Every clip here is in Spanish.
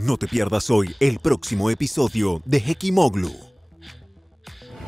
No te pierdas hoy el próximo episodio de Hekimoglu.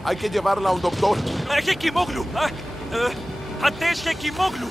Hay que llevarla a un doctor. Hekimoglu. Ah, eh, Atesh Hekimoglu.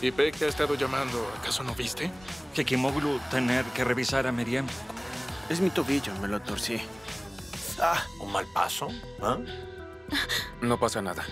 ¿Y Peck ha estado llamando? ¿Acaso no viste? Hekimoglu tener que revisar a Miriam. Es mi tobillo, me lo torcí. Ah, un mal paso. ¿Ah? No pasa nada.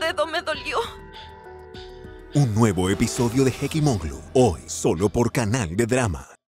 Dedo me dolió. Un nuevo episodio de Hekimoglu, hoy solo por Canal de Drama.